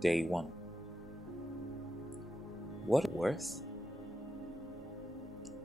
Day 1 What worth?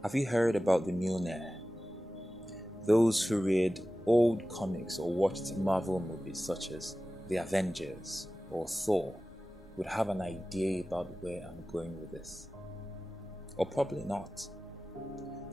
Have you heard about the Mjolnir? Those who read old comics or watched Marvel movies such as The Avengers or Thor would have an idea about where I'm going with this. Or probably not.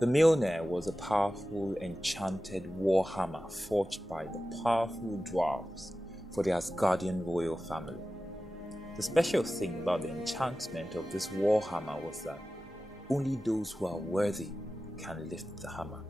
The Mjolnir was a powerful enchanted warhammer forged by the powerful dwarves for the Asgardian royal family. The special thing about the enchantment of this warhammer was that only those who are worthy can lift the hammer.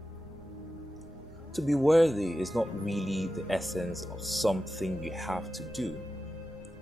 To be worthy is not really the essence of something you have to do,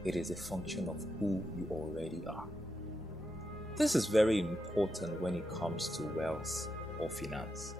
it is a function of who you already are. This is very important when it comes to wealth or finance.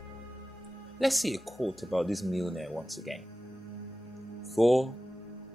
Let's see a quote about this Mjolnir once again. Thor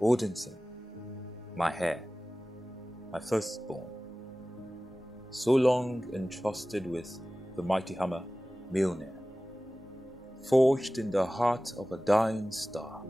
Odinson, my heir, my firstborn, so long entrusted with the mighty hammer Mjolnir, forged in the heart of a dying star.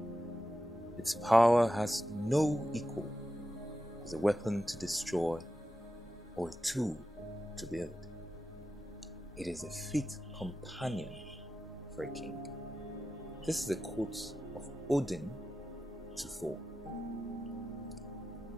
Its power has no equal as a weapon to destroy or a tool to build. It is a fit companion for a king. This is a quote of Odin to Thor.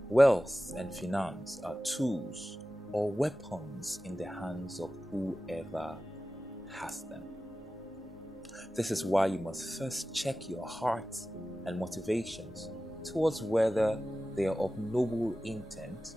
Wealth and finance are tools or weapons in the hands of whoever has them. This is why you must first check your heart and motivations towards whether they are of noble intent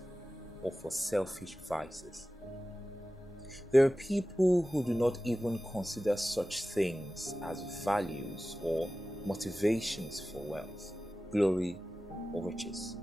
or for selfish vices. There are people who do not even consider such things as values or motivations for wealth, glory, or riches.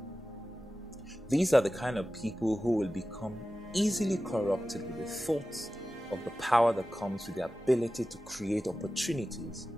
These are the kind of people who will become easily corrupted with the thoughts of the power that comes with the ability to create opportunities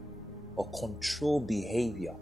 or control behavior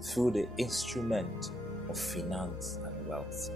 through the instrument of finance and wealth.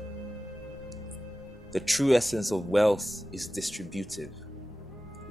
The true essence of wealth is distributive.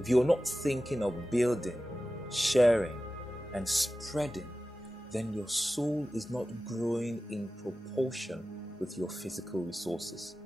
If you're not thinking of building, sharing, and spreading, then your soul is not growing in proportion with your physical resources.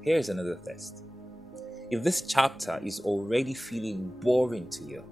Here's another test. If this chapter is already feeling boring to you,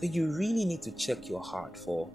then you really need to check your heart for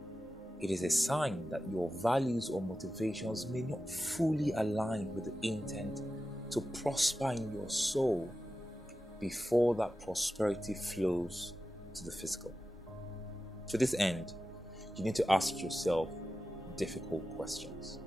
it is a sign that your values or motivations may not fully align with the intent to prosper in your soul before that prosperity flows to the physical. To this end, you need to ask yourself difficult questions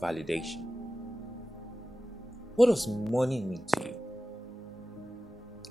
validation. What does money mean to you?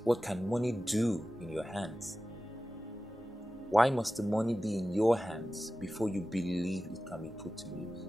What can money do in your hands? Why must the money be in your hands before you believe it can be put to use?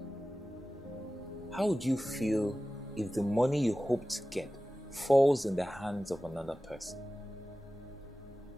How would you feel if the money you hope to get falls in the hands of another person?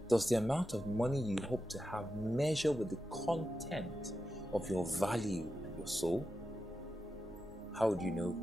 Does the amount of money you hope to have measure with the content of your value and your soul? How would you know?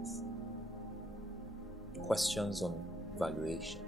Questions on valuation.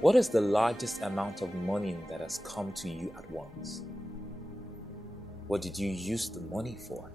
What is the largest amount of money that has come to you at once? What did you use the money for?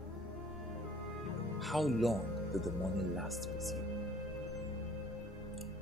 How long did the money last with you?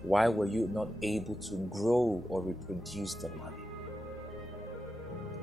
Why were you not able to grow or reproduce the money?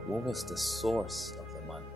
What was the source of the money?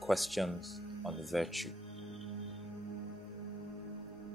Questions on virtue.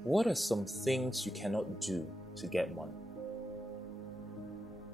What are some things you cannot do to get money?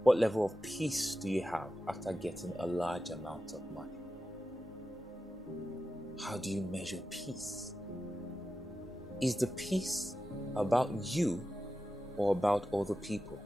What level of peace do you have after getting a large amount of money? How do you measure peace? Is the peace about you or about other people?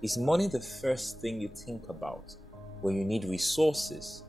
Is money the first thing you think about when you need resources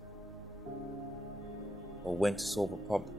or when to solve a problem?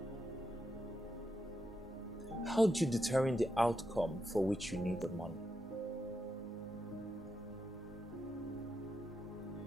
How do you determine the outcome for which you need the money?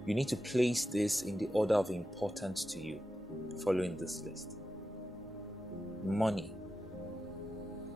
You need to place this in the order of importance to you, following this list money,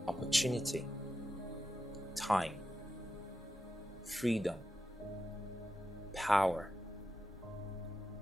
opportunity, time, freedom, power,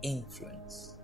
influence,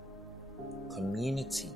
community,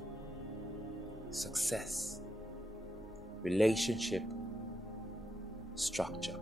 success, relationship, structure.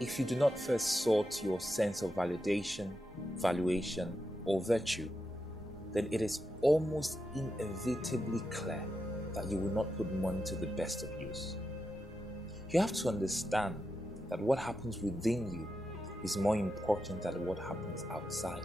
If you do not first sort your sense of validation, valuation, or virtue, then it is almost inevitably clear that you will not put money to the best of use. You have to understand that what happens within you is more important than what happens outside.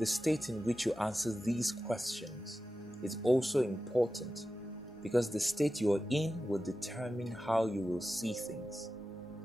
The state in which you answer these questions is also important because the state you're in will determine how you will see things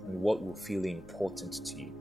and what will feel important to you.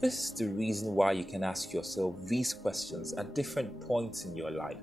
This is the reason why you can ask yourself these questions at different points in your life,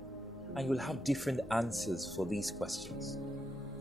and you'll have different answers for these questions.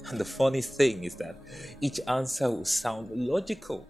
And the funny thing is that each answer will sound logical,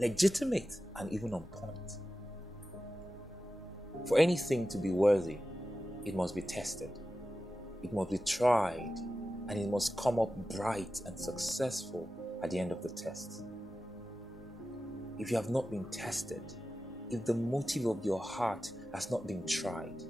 legitimate, and even on point. For anything to be worthy, it must be tested, it must be tried, and it must come up bright and successful at the end of the test. If you have not been tested, if the motive of your heart has not been tried,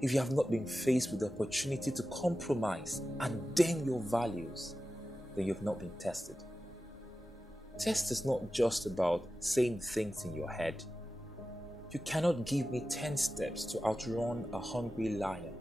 if you have not been faced with the opportunity to compromise and then your values, then you have not been tested. Test is not just about saying things in your head. You cannot give me 10 steps to outrun a hungry lion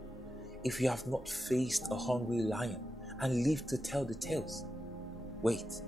if you have not faced a hungry lion and lived to tell the tales. Wait,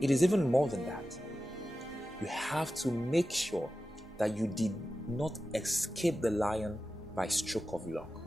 it is even more than that. You have to make sure that you did not escape the lion by stroke of luck.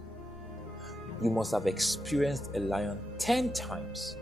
You must have experienced a lion 10 times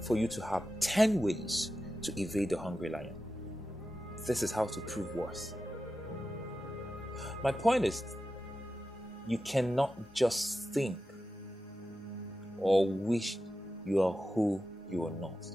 for you to have 10 ways to evade the hungry lion. This is how to prove worth. My point is, you cannot just think or wish you are who you are not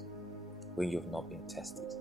when you have not been tested.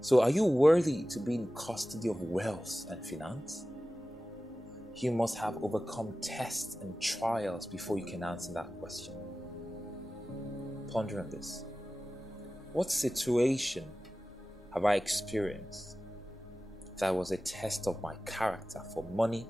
So, are you worthy to be in custody of wealth and finance? You must have overcome tests and trials before you can answer that question. Ponder on this. What situation have I experienced that was a test of my character for money,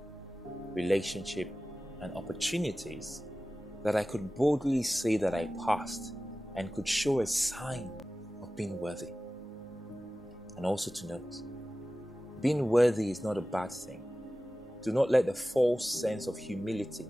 relationship, and opportunities that I could boldly say that I passed and could show a sign of being worthy? And also to note, being worthy is not a bad thing. Do not let the false sense of humility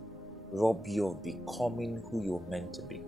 rob you of becoming who you're meant to be.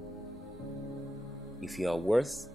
If you are worth,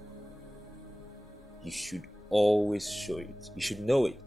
you should always show it. You should know it,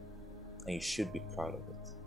and you should be proud of it.